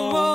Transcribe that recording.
more.